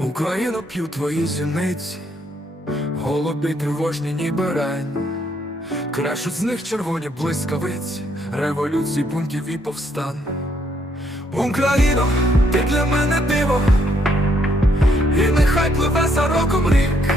Україно п'ю твої зіниці, голуби тривожні, ніби рань. Крашуть з них червоні блискавиці, революцій, бунтів і повстан. Україно, ти для мене диво, і нехай пливе за роком рік.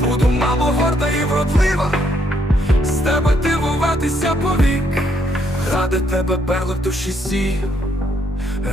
Буду, мамо, горда і вродлива, з тебе дивуватися повік. Ради тебе перли в душі сію,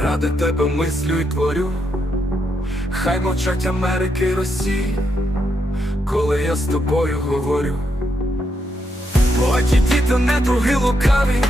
ради тебе мислю і творю. Хай мовчать Америки Росії, коли я з тобою говорю. Бо ті діти не други лукаві,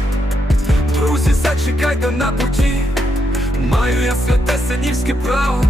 друзі, зачекайте на путі. Маю я святе синівське право,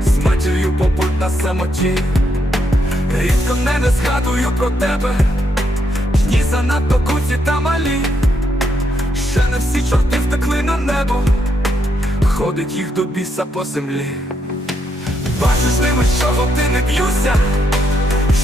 з матір'ю побудь на самоті. Рідко не, не згадую про тебе, дні занадто куці та малі. Ще не всі чорти втекли на небо, ходить їх до біса по землі. Бачиш ними, чого ти не б'юся,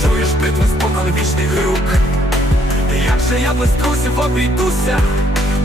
чуєш битву з поколевічний грук. Як же я без друзів обійдуся,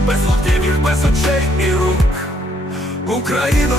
без лотівів, без очей і рук. Україно,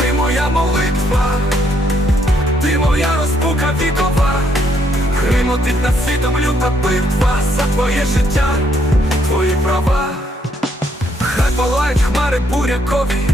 ти моя молитва, ти моя розпука вікова, Гримотить над світом люта битва за твоє життя, твої права. Хай палають хмари бурякові,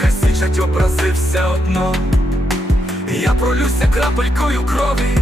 хай січать образи все одно. Я пролюся крапелькою крові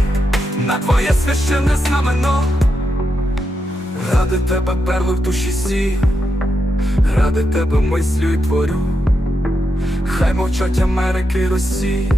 на твоє священне знамено. Ради тебе перли в душі сію, ради тебе мислю і творю. Хай мовчать Америки і Росії,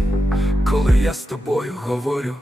коли я з тобою говорю.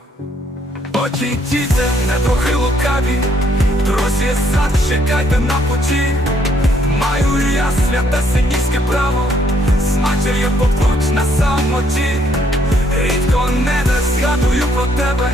Очі діти, не трохи лукаві, друзі, сад, чекайте на путі. Маю я святе синівське право, з матір'ю побудь на самоті. Рідко не, згадую про тебе,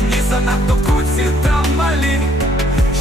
дні занадто куці та малі.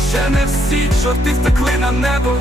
Ще не всі чорти втекли на небо,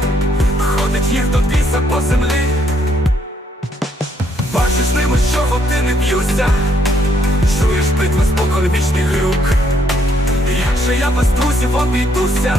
ходить їх до біса по землі. Бачиш ними, чого ти не б'юся, чуєш битви з поколевічний грюк. Як же я без друзів обійдуся,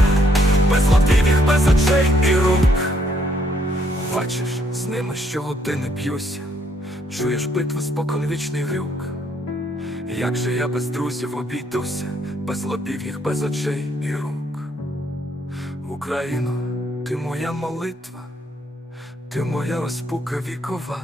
без мотивів, без очей і рук. Бачиш, з ними ти не б'юся, чуєш битви з поколевічний грюк. Як же я без друзів обійдуся, без лобів їх, без очей і рук. Україно, ти моя молитва, ти моя розпука вікова,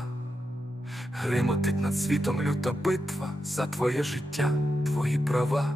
Гримотить над світом люта битва за твоє життя, твої права.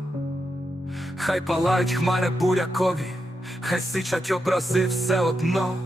Хай палають хмари бурякові, хай сичать образи все одно.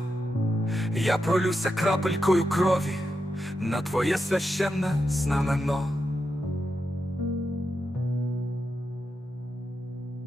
Я пролюся крапелькою крові на твоє священне знамено.